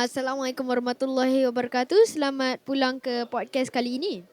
Uh, Assalamualaikum warahmatullahi wabarakatuh. Selamat pulang ke podcast kali ini.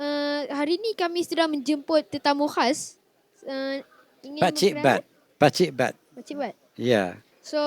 Uh, hari ini kami sudah menjemput tetamu khas. Uh, ingin Pak Cik Bat. Pak Cik Bat. Pak Cik Bat. Ya. So,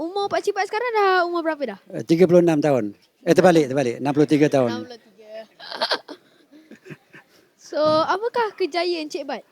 umur Pak Cik Bat sekarang dah umur berapa dah? Eh, 36 tahun. Eh terbalik, terbalik. 63 tahun. 63. so, apakah kejayaan Cik Bat?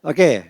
Okey.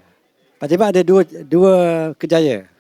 Pak Cik Bat ada dua dua kejaya.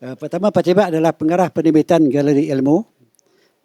Uh, pertama Bat adalah pengarah penerbitan Galeri Ilmu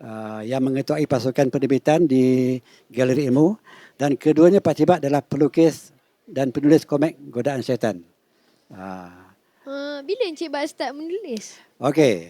uh, yang mengetuai pasukan penerbitan di Galeri Ilmu dan keduanya Bat adalah pelukis dan penulis komik Godaan Syaitan. Uh, Uh, bila Encik Bat start menulis? Okey.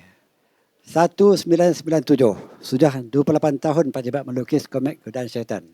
1997. Sudah 28 tahun Pak Bat melukis komik Godaan Syaitan.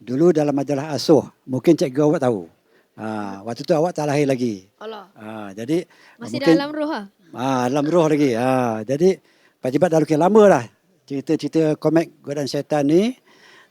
Dulu dalam majalah Asuh, mungkin cikgu awak tahu. Ha, waktu tu awak tak lahir lagi. Allah. Ha, jadi Masih mungkin, dalam roh ah. Ah, dalam roh lagi. Ha, jadi Pak Jibat dah lukis lama dah cerita-cerita komik Godaan Syaitan ni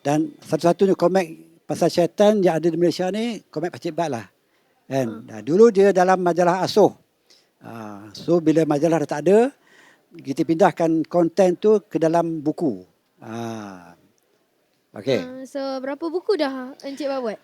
dan satu-satunya komik pasal syaitan yang ada di Malaysia ni komik Pak Jibat lah. Kan? Hmm. dulu dia dalam majalah Asuh. Ha, so bila majalah dah tak ada, kita pindahkan konten tu ke dalam buku. Ha. Okey. Uh, so, berapa buku dah Encik Bat buat?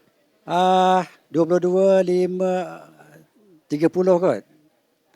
Ah, uh, 22 5 30 kot.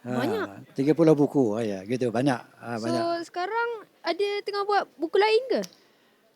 Banyak. Ha, 30 buku. Oh ya, gitu banyak. Ha, so, banyak. sekarang ada tengah buat buku lain ke?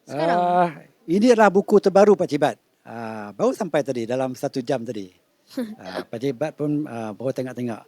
Sekarang? Uh, ini adalah buku terbaru Pak Cibat. Uh, baru sampai tadi dalam satu jam tadi. uh, Pak Cibat pun uh, baru tengok-tengok.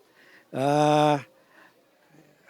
Uh,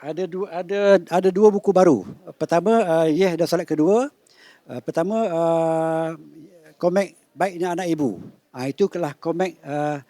ada dua ada ada dua buku baru. Pertama uh, Yeh dan Solat kedua. Uh, pertama uh, komik Baiknya Anak Ibu. Uh, itu kelah komik uh,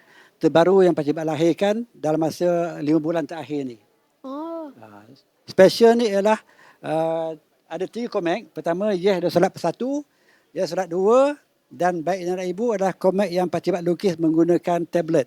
terbaru yang Pak Cibat lahirkan dalam masa lima bulan terakhir ni. Oh. Uh, special ni ialah uh, ada tiga komik. Pertama, Yeh dan Solat Persatu. Yeh Solat Dua. Dan Baik dan Anak Ibu adalah komik yang Pak Cibat lukis menggunakan tablet.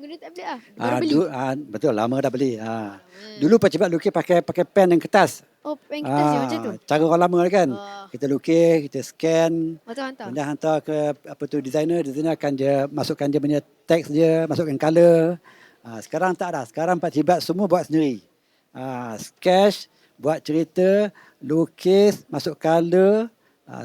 Guna tablet ah. Baru Uh, beli. du, uh, betul, lama dah beli. Uh. Dulu Pak lukis pakai pakai pen dan kertas. Oh, pen kita uh, macam tu. Cara orang lama kan. Oh. Kita lukis, kita scan. Waktu hantar. Kemudian hantar ke apa tu designer, designer akan dia masukkan dia punya teks dia, masukkan color. Ha, sekarang tak dah. Sekarang Pak semua buat sendiri. Ha, sketch, buat cerita, lukis, masuk color, ha,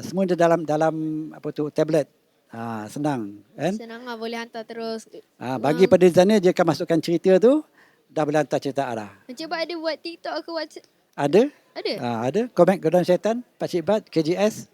semua dia dalam dalam apa tu tablet. Ha, senang kan? Senang lah boleh hantar terus. Ha, bagi pada designer dia akan masukkan cerita tu dah boleh hantar cerita arah. Encik Bat ada buat TikTok ke WhatsApp? Ada? Ada? Ha, ada. Komik Godon Syaitan, Pak Cibat, KGS.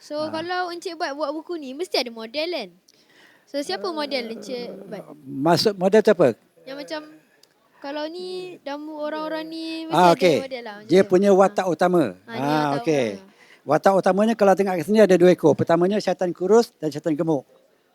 So kalau Encik Bat buat buku ni mesti ada model kan? So siapa model Encik Bat? Masuk model tu apa? Yang macam kalau ni damu orang-orang ni mesti Ah, ada okey. model lah. Dia tu. punya watak utama. Ah, ni Ah, watak okey. utama. Watak utamanya kalau tengok kat sini ada dua ekor. Pertamanya syaitan kurus dan syaitan gemuk.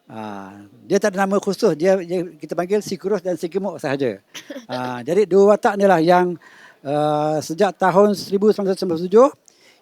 Ah, dia tak ada nama khusus. Dia, dia kita panggil si kurus dan si gemuk sahaja. Ah, jadi dua watak ni lah yang uh, sejak tahun 1997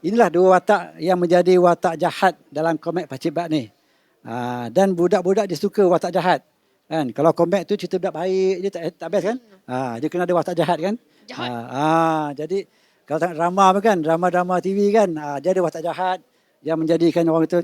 inilah dua watak yang menjadi watak jahat dalam komik Pak Cik Bat ni. Ah, dan budak-budak dia suka watak jahat. Kan? Kalau komik tu cerita budak baik dia tak, tak best kan? Ah, dia kena ada watak jahat kan? Jahat. Ah, ah, jadi kalau tengok drama pun kan, drama-drama TV kan, ah, dia ada watak jahat yang menjadikan orang itu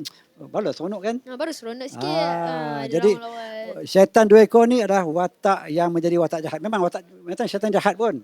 balas seronok kan? Ah, baru seronok sikit. Ah, dia jadi syaitan dua ekor ni adalah watak yang menjadi watak jahat. Memang watak memang syaitan jahat pun.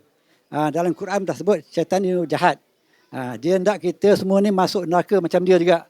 Ah, dalam Quran dah sebut syaitan ni jahat. Ah, dia hendak kita semua ni masuk neraka macam dia juga.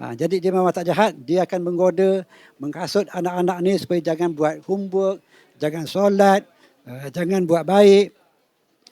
Ah, jadi dia memang watak jahat, dia akan menggoda, menghasut anak-anak ni supaya jangan buat homework, jangan solat, ah, jangan buat baik,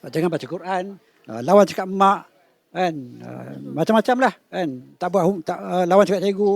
jangan baca Quran, ah, lawan cakap mak kan ah, macam-macam lah kan tak buat tak ah, lawan cakap cikgu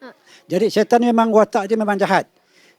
Ah. jadi syaitan memang watak dia memang jahat.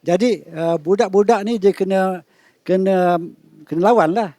Jadi uh, budak-budak ni dia kena kena kena lawan lah.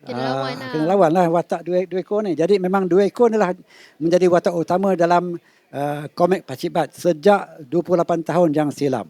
Kena Ah, lawan lah. Kena lawan lah watak dua, dua ekor ni. Jadi memang dua ekor ni lah menjadi watak utama dalam uh, komik Pacibat sejak 28 tahun yang silam.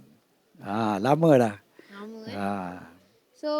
Ah, lama dah. Lama kan? Ah. So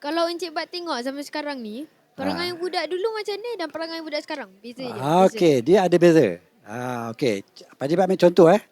kalau Encik Bat tengok zaman sekarang ni, perangai budak dulu macam ni dan perangai budak sekarang. Beza je. Ah, beza. Okey, dia ada beza. Ah, okey. Pacibat ambil contoh eh.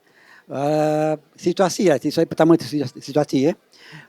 Uh, situasi lah, situasi pertama tu situasi, eh.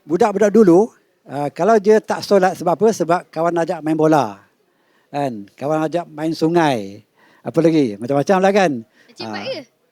Budak-budak dulu uh, kalau dia tak solat sebab apa? Sebab kawan ajak main bola. Kan? Kawan ajak main sungai. Apa lagi? Macam-macam lah kan? Encik ke?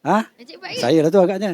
Ha? Encik ke? Saya lah tu agaknya.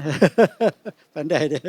Pandai dia.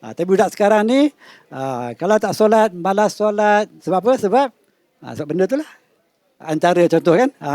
Ha, tapi budak sekarang ni, ha, kalau tak solat, malas solat. Sebab apa? Sebab, ha, sebab benda tu lah. antara contoh kan. Ha,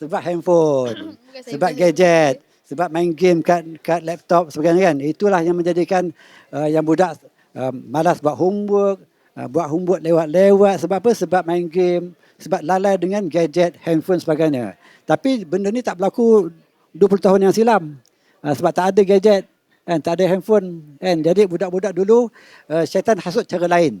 sebab handphone, sebab gadget, sebab main game kat kat laptop sebagainya kan. Itulah yang menjadikan uh, yang budak uh, malas buat homework, uh, buat homework lewat-lewat sebab apa? Sebab main game, sebab lalai dengan gadget, handphone sebagainya. Tapi benda ni tak berlaku 20 tahun yang silam. Uh, sebab tak ada gadget, kan, tak ada handphone kan. Jadi budak-budak dulu uh, syaitan hasut cara lain.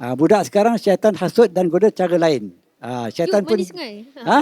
Uh, budak sekarang syaitan hasut dan goda cara lain. Uh, syaitan pun mandi sungai. Ha?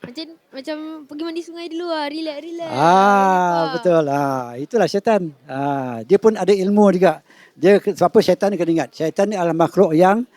Macam macam pergi mandi sungai dulu lah. Relax, relax. Ah, betul. Ah, itulah syaitan. Ah, dia pun ada ilmu juga. Dia sebab apa syaitan ni kena ingat. Syaitan ni adalah makhluk yang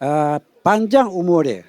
uh, panjang umur dia.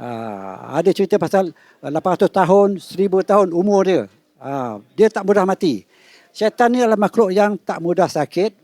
Ah, ada cerita pasal 800 tahun, 1000 tahun umur dia. Ah, dia tak mudah mati. Syaitan ni adalah makhluk yang tak mudah sakit,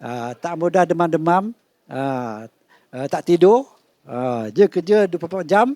ah, tak mudah demam-demam, ah, ah, tak tidur. Ah, dia kerja 24 jam.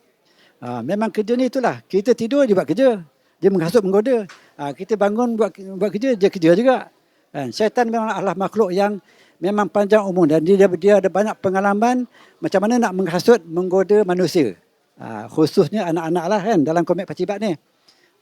Ah, memang kerja ni itulah. Kita tidur dia buat kerja. Dia menghasut menggoda. Ah, kita bangun buat buat kerja dia kerja juga. Kan? Syaitan memang adalah makhluk yang memang panjang umur dan dia dia ada banyak pengalaman macam mana nak menghasut menggoda manusia. Ah, khususnya anak-anak lah kan dalam komik Pacibat ni.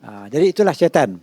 Ah, jadi itulah syaitan.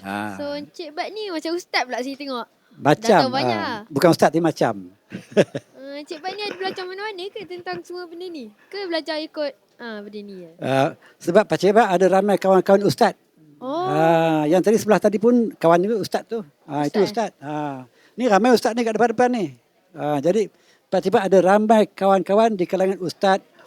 Ah, So Encik Bat ni macam ustaz pula saya tengok. macam lah. bukan ustaz dia macam. Uh, Encik Bat ni ada belajar mana-mana ke tentang semua benda ni? Ke belajar ikut ah benda ni je? Ah, sebab Pacibat ada ramai kawan-kawan ustaz. Oh, Ah, yang tadi sebelah tadi pun kawan juga ustaz tu. Ah, itu Ustaz, ustaz. Ah, ni ramai ustaz ni kat depan-depan ni. Ah, jadi Pacibat ada ramai kawan-kawan di kalangan ustaz,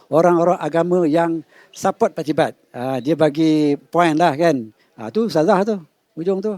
orang-orang agama yang support Pacibat. Ah, dia bagi point lah kan. Ah, tu ustazah tu, ujung tu.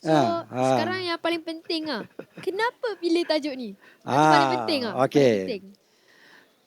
So Ah, ah. sekarang yang paling penting ah. Kenapa pilih tajuk ni? Itu Ah, paling penting ah. okey.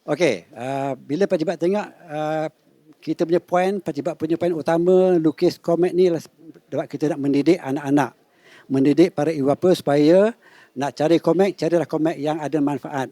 Okey, uh, bila Pacibat tengok uh, kita punya point, Pacibat punya point utama lukis komik ni lah sebab kita nak mendidik anak-anak. Mendidik para ibu bapa supaya nak cari komik, carilah komik yang ada manfaat.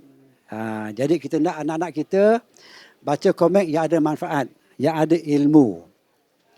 Uh, jadi kita nak anak-anak kita baca komik yang ada manfaat, yang ada ilmu.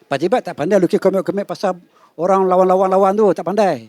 Pacibat tak pandai lukis komik-komik pasal orang lawan-lawan-lawan tu, tak pandai.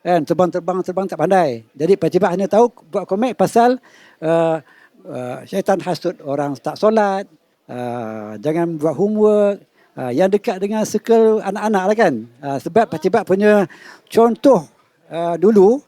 Kan terbang-terbang terbang tak pandai. Jadi Pacibat hanya tahu buat komik pasal uh, uh, syaitan hasut orang tak solat, uh, jangan buat homework, uh, yang dekat dengan circle anak-anak lah kan. Uh, sebab Pacibat punya contoh uh, dulu Uh,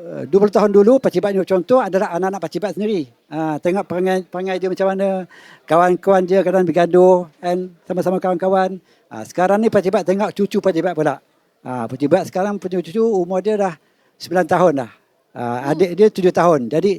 20 tahun dulu Pacibat ni contoh adalah anak-anak Pacibat sendiri. Ha, tengok perangai, perangai dia macam mana. Kawan-kawan dia kadang bergaduh kan sama-sama kawan-kawan. Ha, sekarang ni Pacibat tengok cucu Pacibat pula. Ha, Pacibat sekarang punya cucu umur dia dah 9 tahun dah. Ha, adik dia 7 tahun. Jadi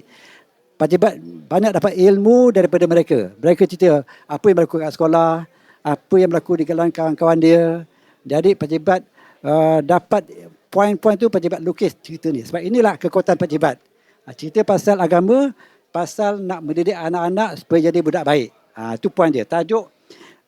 Pacibat banyak dapat ilmu daripada mereka. Mereka cerita apa yang berlaku kat sekolah, apa yang berlaku di kalangan kawan-kawan dia. Jadi Pacibat uh, dapat poin-poin tu Pacibat lukis cerita ni. Sebab inilah kekuatan Pacibat. Ha, cerita pasal agama, pasal nak mendidik anak-anak supaya jadi budak baik. Ha, itu poin dia. Tajuk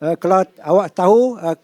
uh, kalau awak tahu uh,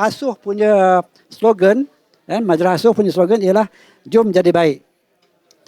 asuh punya slogan, kan, majalah asuh punya slogan ialah jom jadi baik.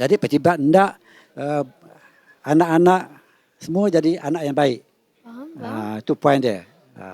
Jadi Pacibat hendak uh, anak-anak semua jadi anak yang baik. Faham? faham. Ha, itu poin dia. Ha,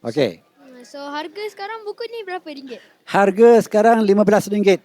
Okey. So harga sekarang buku ni berapa ringgit? Harga sekarang RM15.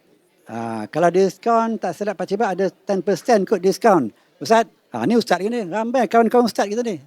Ha, kalau diskaun tak silap Pak Cibat ada 10% kot diskaun. Ustaz, ha, ni Ustaz ni, ramai kawan-kawan Ustaz kita ni.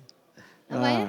Apa ya?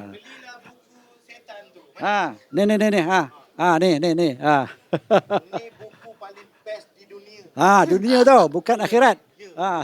Ha, ni ni ni ni. Ha. Ha ni ni ni. Ha. Ini buku paling best di dunia. ha, dunia tau, bukan akhirat. Ha.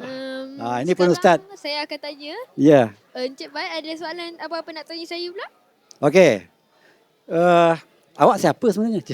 Um, Ah, ini pun Ustaz. Saya akan tanya. Ya. Uh, Encik Bat ada soalan apa-apa nak tanya saya pula? Okey. Uh, awak siapa sebenarnya? Uh,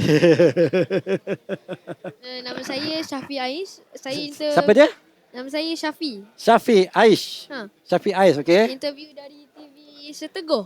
nama saya Syafi Ais. Saya inter siapa dia? Nama saya Syafi. Syafi Aish. Ha. Syafi Aish, okey. Interview dari TV Seteguh.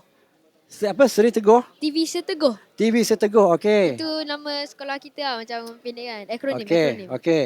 Siapa? Seri Teguh. TV Seteguh. TV Seteguh, okey. Itu nama sekolah kita lah, macam pendek kan. Akronim, Okey, akronim. okey.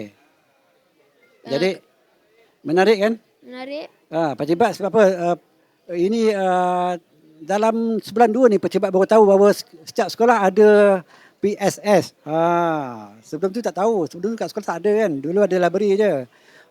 Jadi menarik kan? Menarik. Ha, Pak Cibat sebab apa? Uh, ini uh, dalam sebulan dua ni Pak Cibat baru tahu bahawa se- setiap sekolah ada PSS. Ha, sebelum tu tak tahu. Sebelum tu kat sekolah tak ada kan. Dulu ada library je.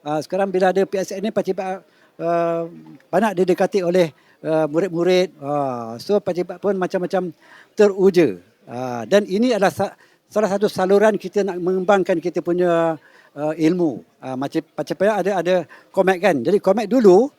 Uh, sekarang bila ada PSS ni Pak Cibat uh, banyak didekati oleh uh, murid-murid. Uh, so Pak Cibat pun macam-macam teruja. Uh, dan ini adalah sa- salah satu saluran kita nak mengembangkan kita punya uh, ilmu. Uh, macam macam ada ada komik kan. Jadi komik dulu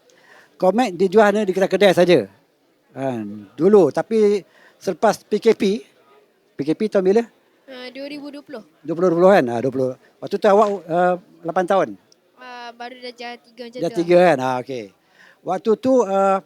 komik dijual hanya di kedai-kedai saja. Kan, dulu tapi selepas PKP, PKP tahun bila? Uh, 2020. 2020 kan? Ah 20. Waktu tu awak uh, 8 tahun. Uh, baru dah jah tiga macam Dah tu. tiga kan? Ah okey. Waktu tu uh,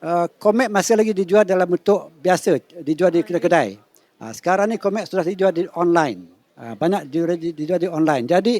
uh, komik masih lagi dijual dalam bentuk biasa, dijual di kedai-kedai. Uh, sekarang ni komik sudah dijual di online. Uh, banyak dijual, dijual di online. Jadi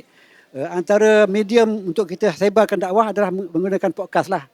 uh, antara medium untuk kita sebarkan dakwah adalah menggunakan podcast lah.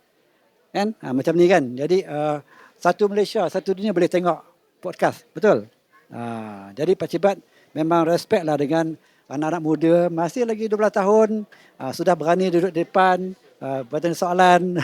Kan? Uh, macam ni kan. Jadi uh, satu Malaysia, satu dunia boleh tengok podcast. Betul? Uh, jadi Pak Cibat memang respect lah dengan anak-anak muda masih lagi 12 tahun uh, sudah berani duduk di depan uh, bertanya soalan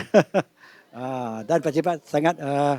uh, dan Pak Cibat sangat uh,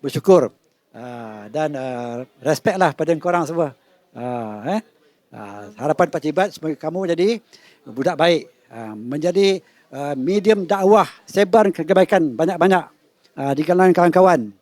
bersyukur uh, dan uh, respect lah pada korang semua uh, eh? uh, harapan Pak Cibat semoga kamu jadi budak baik uh, menjadi uh, medium dakwah sebar kebaikan banyak-banyak uh, di kalangan kawan-kawan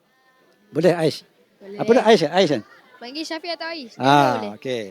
boleh Aish Boleh. apa dah Aish Aish kan? Panggil Syafiq atau Ais? Dua-dua boleh. Ah, okey.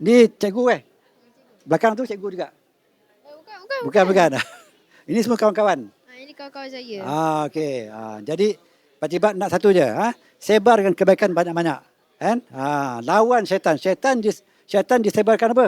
Ni cikgu eh. Belakang tu cikgu juga. Eh, bukan, bukan. Bukan bukan. Ini semua kawan-kawan. Ah, ini kawan-kawan saya. Ah, okey. Ah, jadi Pak nak satu je, ha? Sebarkan kebaikan banyak-banyak. Kan? Ah, lawan syaitan. Syaitan dis, syaitan disebarkan apa?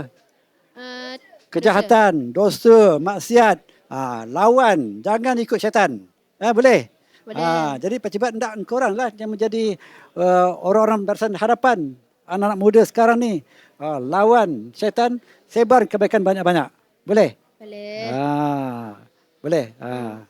Uh, Kejahatan, dosa, maksiat. Ah, lawan, jangan ikut syaitan. Ah, boleh? Boleh. Ah, jadi Pak Cibat nak korang lah yang menjadi uh, orang-orang barisan harapan anak-anak muda sekarang ni. Ah, lawan syaitan, sebar kebaikan banyak-banyak. Boleh? Boleh. Ah, boleh. Ah.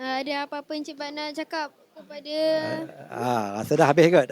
Uh, ada apa-apa Encik Bat nak cakap kepada... Ah, rasa dah habis kot.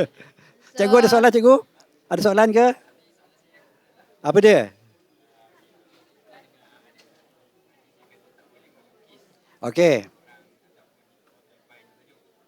cikgu ada soalan cikgu? Ada soalan ke? Apa dia? Okey.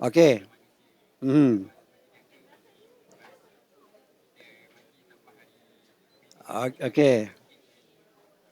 Okey. Hmm. Okey.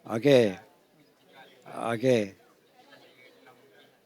Okey. Okey.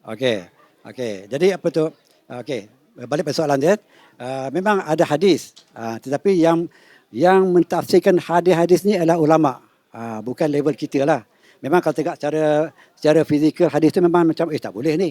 Okey. Okey. Jadi apa tu? Okey. Balik pada soalan dia. Uh, memang ada hadis. Uh, tetapi yang yang mentafsirkan hadis-hadis ni adalah ulama. Uh, bukan level kita lah. Memang kalau tengok secara secara fizikal hadis tu memang macam eh tak boleh ni.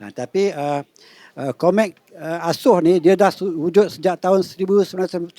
Uh, tapi uh, uh, komik uh, asuh ni dia dah wujud sejak tahun 1997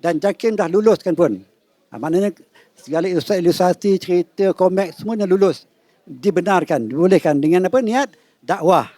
dan Jakim dah luluskan pun. Uh, maknanya segala ilustrasi, cerita, komik semuanya lulus. Dibenarkan, dibolehkan dengan apa niat dakwah.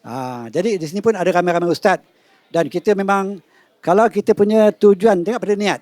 Ha, jadi di sini pun ada ramai-ramai ustaz dan kita memang kalau kita punya tujuan tengok pada niat.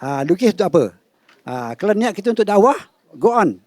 Ha, lukis untuk apa? Ha, kalau niat kita untuk dakwah, go on.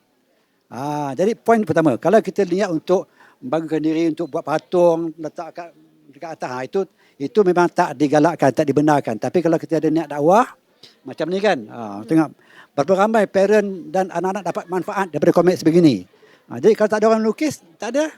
Ha, jadi poin pertama, kalau kita niat untuk membanggakan diri untuk buat patung letak kat dekat atas, ha, itu itu memang tak digalakkan, tak dibenarkan. Tapi kalau kita ada niat dakwah macam ni kan, ha, tengok berapa ramai parent dan anak-anak dapat manfaat daripada komik sebegini. Ha, jadi kalau tak ada orang lukis, tak ada.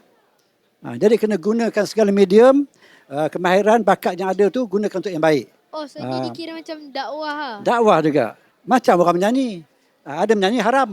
Ha, jadi kena gunakan segala medium, uh, kemahiran, bakat yang ada tu gunakan untuk yang baik. Oh, so Ah. ini dikira macam dakwah ha? Dakwah juga. Macam orang menyanyi. Ha, ada menyanyi haram.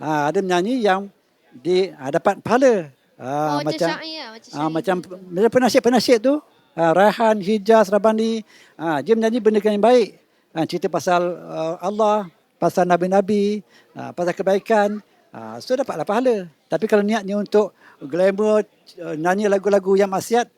Ha, ada menyanyi yang di ha, dapat pahala. Ha, oh, macam syair. Macam Ah, syair. macam macam penasihat-penasihat tu, ah, Raihan, Hijaz, Rabani, ah, dia menyanyi benda yang baik. Ah, cerita pasal ah, Allah, pasal Nabi-Nabi, ah, pasal kebaikan, ah, so dapatlah pahala. Tapi kalau niatnya untuk glamour, ah, nyanyi lagu-lagu yang maksiat,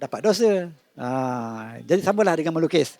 dapat dosa. Ah, jadi samalah dengan melukis.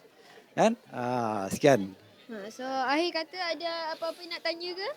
Kan? Ah, sekian. Ha, so akhir kata ada apa-apa nak tanya ke?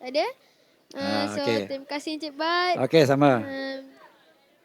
Tak ada? Uh, Ah, so okey. terima kasih Encik Bat. Okey, sama. Um,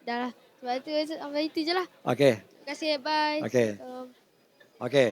dah lah. Sebab tu sampai itu je lah. Okey. Terima kasih. Bye. Okey. Um, Okey.